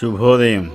శుభోదయం.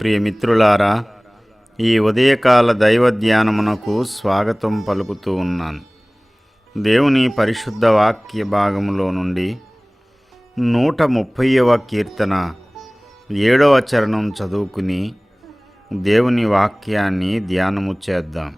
ప్రియమిత్రులారా ఈ ఉదయకాల దైవ ధ్యానమునకు స్వాగతం పలుకుతూ ఉన్నాను. దేవుని పరిశుద్ధ వాక్య భాగములో నుండి నూట ముప్పైవ కీర్తన ఏడవ చరణం చదువుకుని దేవుని వాక్యాన్ని ధ్యానము చేద్దాం.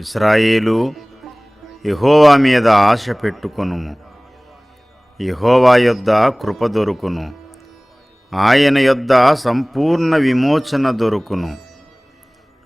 ఇస్రాయేలు యహోవా మీద ఆశ పెట్టుకొనుము. యహోవా యొద్ద కృప దొరుకును. ఆయన యొద్ద సంపూర్ణ విమోచన దొరుకును.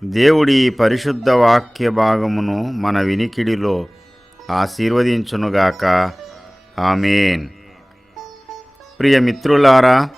దేవుడి పరిశుద్ధ వాక్య భాగమును మన వినికిడిలో ఆశీర్వదించునుగాక. ఆమెన్. ప్రియమిత్రులారా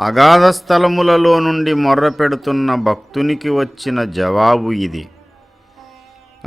అగాధ స్థలములలో నుండి మొర్రపెడుతున్న భక్తునికి వచ్చిన జవాబు ఇది.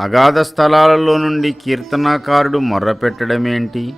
అగాధ స్థలాలలో నుండి కీర్తనాకారుడు మొర్రపెట్టడమేంటి?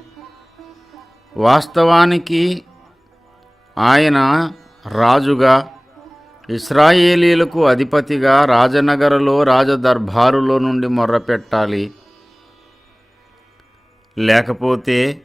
వాస్తవానికి ఆయన రాజుగా ఇస్రాయేలీలకు అధిపతిగా రాజనగరలో రాజదర్బారులో నుండి మొర్రపెట్టాలి. లేకపోతే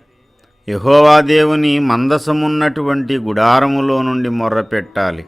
యహోవాదేవుని మందసమున్నటువంటి గుడారములో నుండి మొర్రపెట్టాలి.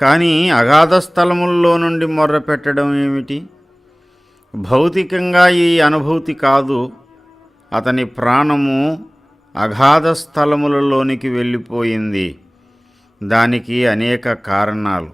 కానీ అగాధ స్థలముల్లో నుండి మొర్రపెట్టడం ఏమిటి? భౌతికంగా ఈ అనుభూతి కాదు. అతని ప్రాణము అగాధ స్థలములలోనికి వెళ్ళిపోయింది. దానికి అనేక కారణాలు.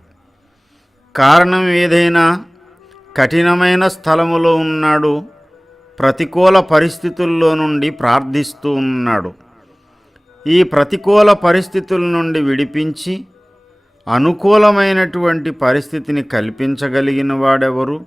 కారణం ఏదైనా కఠినమైన స్థలములో ఉన్నాడు ప్రతికూల పరిస్థితుల్లో నుండి ప్రార్థిస్తూ ఉన్నాడు. ఈ ప్రతికూల పరిస్థితుల నుండి విడిపించి అనుకూలమైనటువంటి పరిస్థితిని కల్పించగలిగిన వాడెవరు?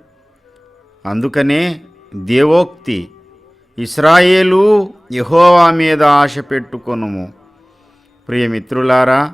అందుకనే దేవోక్తి. ఇస్రాయేలు యహోవా మీద ఆశ పెట్టుకొనుము. ప్రియమిత్రులారా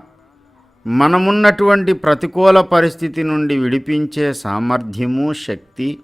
మనమున్నటువంటి ప్రతికూల పరిస్థితి నుండి విడిపించే సామర్థ్యము శక్తి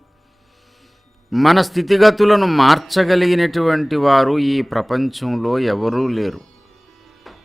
మన స్థితిగతులను మార్చగలిగినటువంటి వారు ఈ ప్రపంచంలో ఎవరూ లేరు.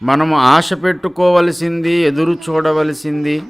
మనము ఆశ పెట్టుకోవలసింది ఎదురు చూడవలసింది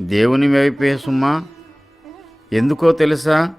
దేవుని వైపే సుమా. ఎందుకో తెలుసా?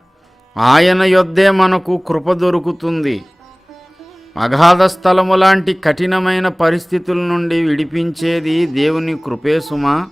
ఆయన యొద్దే మనకు కృప దొరుకుతుంది. అగాధ స్థలము లాంటి కఠినమైన పరిస్థితుల నుండి విడిపించేది దేవుని కృపేసుమ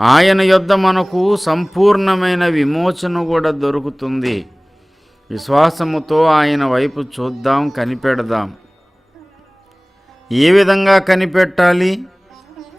ఆయన యొద్ద మనకు సంపూర్ణమైన విమోచన కూడా దొరుకుతుంది. విశ్వాసముతో ఆయన వైపు చూద్దాం కనిపెడదాం. ఏ విధంగా కనిపెట్టాలి?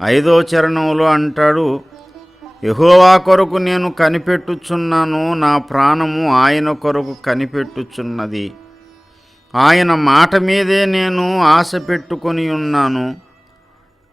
ఐదో చరణంలో అంటాడు యహోవా కొరకు నేను కనిపెట్టుచున్నాను నా ప్రాణము ఆయన కొరకు కనిపెట్టుచున్నది. ఆయన మాట మీదే నేను ఆశ పెట్టుకొని ఉన్నాను.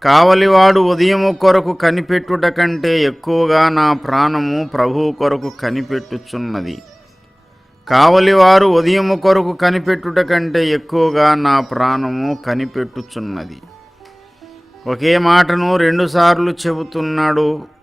కావలివాడు ఉదయము కొరకు కనిపెట్టుట కంటే ఎక్కువగా నా ప్రాణము ప్రభువు కొరకు కనిపెట్టుచున్నది. కావలివారు ఉదయము కొరకు కనిపెట్టుట కంటే ఎక్కువగా నా ప్రాణము కనిపెట్టుచున్నది. ఒకే మాటను రెండుసార్లు చెబుతున్నాడు.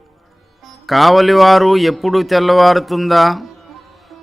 కావలివారు ఎప్పుడు తెల్లవారుతుందా?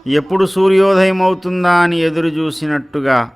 ఎప్పుడు సూర్యోదయం అవుతుందా అని ఎదురు చూసినట్టుగా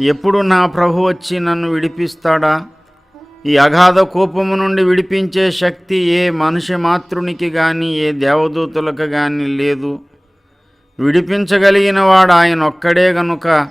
ఎప్పుడు నా ప్రభు వచ్చి నన్ను విడిపిస్తాడా? ఈ అగాధ కోపము నుండి విడిపించే శక్తి ఏ మనిషి మాతృనికి కానీ ఏ దేవదూతులకు కానీ లేదు. విడిపించగలిగిన వాడు ఆయన ఒక్కడే గనుక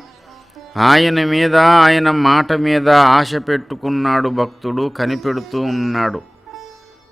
ఆయన మీద ఆయన మాట మీద ఆశ పెట్టుకున్నాడు భక్తుడు కనిపెడుతూ ఉన్నాడు.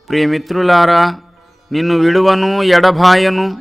ప్రియమిత్రులారా నిన్ను విడువను ఎడబాయను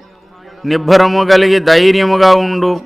నిబ్బరము కలిగి ధైర్యముగా ఉండు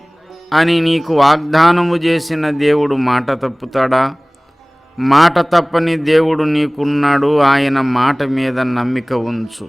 అని నీకు వాగ్దానము చేసిన దేవుడు మాట తప్పుతాడా? మాట తప్పని దేవుడు నీకున్నాడు ఆయన మాట మీద నమ్మిక ఉంచు.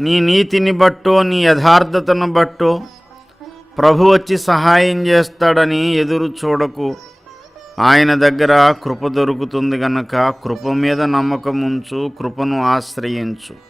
నీ నీతిని బట్టో నీ యథార్థతను బట్టో ప్రభు వచ్చి సహాయం చేస్తాడని ఎదురు చూడకు. ఆయన దగ్గర కృప దొరుకుతుంది గనక కృప మీద నమ్మకం ఉంచు కృపను ఆశ్రయించు.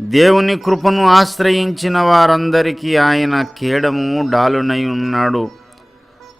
దేవుని కృపను ఆశ్రయించిన వారందరికీ ఆయన కేడము డాలునై ఉన్నాడు.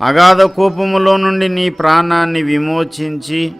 అగాధ కోపములో నుండి నీ ప్రాణాన్ని విమోచించి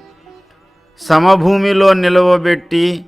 సమభూమిలో నిలవబెట్టి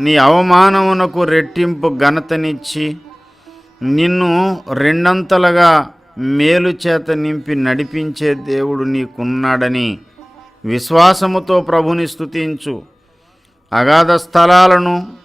నీ అవమానమునకు రెట్టింపు ఘనతనిచ్చి నిన్ను రెండంతలుగా మేలు చేత నింపి నడిపించే దేవుడు నీకున్నాడని విశ్వాసముతో ప్రభుని స్తుతించు. అగాధ స్థలాలను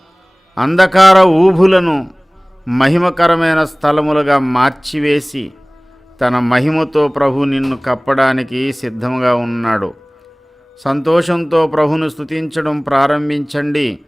అంధకార ఊబులను మహిమకరమైన స్థలములుగా మార్చివేసి తన మహిమతో ప్రభు నిన్ను కప్పడానికి సిద్ధంగా ఉన్నాడు. సంతోషంతో ప్రభును స్తుతించడం ప్రారంభించండి.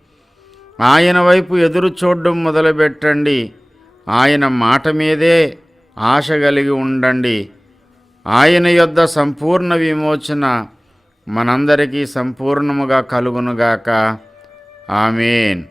ఆయన వైపు ఎదురు చూడడం మొదలుపెట్టండి. ఆయన మాట మీదే ఆశ కలిగి ఉండండి. ఆయన యొద్ద సంపూర్ణ విమోచన మనందరికీ సంపూర్ణముగా కలుగునుగాక. ఆమెన్.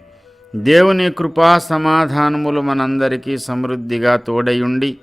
దేవుని కృపా సమాధానములు మనందరికీ సమృద్ధిగా తోడయుండి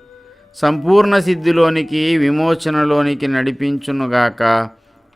సంపూర్ణ సిద్ధిలోనికి విమోచనలోనికి నడిపించునుగాక.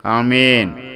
ఆమెన్.